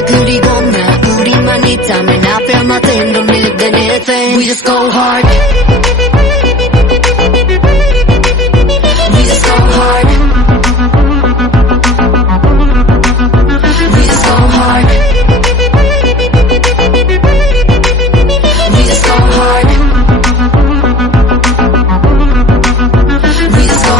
너 그리고 나 우리만 있다면 I feel nothing don't need anything We just go hard.